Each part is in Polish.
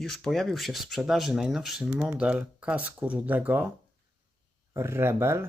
już pojawił się w sprzedaży najnowszy model kasku rudego Rebel,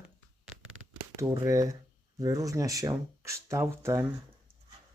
który wyróżnia się kształtem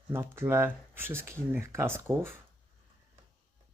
na tle wszystkich innych kasków.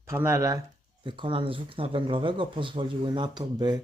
Panele wykonane z włókna węglowego pozwoliły na to, by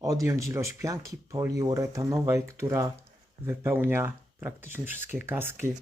odjąć ilość pianki poliuretanowej, która wypełnia praktycznie wszystkie kaski,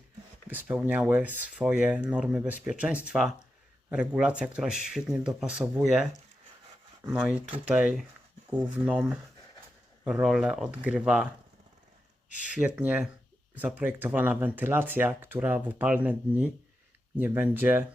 by spełniały swoje normy bezpieczeństwa. Regulacja, która się świetnie dopasowuje. No i tutaj główną rolę odgrywa świetnie zaprojektowana wentylacja, która w upalne dni nie będzie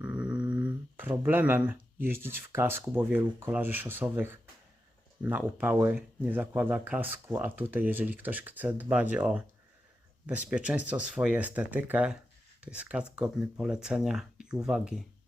mm, problemem jeździć w kasku, bo wielu kolarzy szosowych na upały nie zakłada kasku, a tutaj jeżeli ktoś chce dbać o bezpieczeństwo, swoją estetykę, to jest kask godny polecenia i uwagi.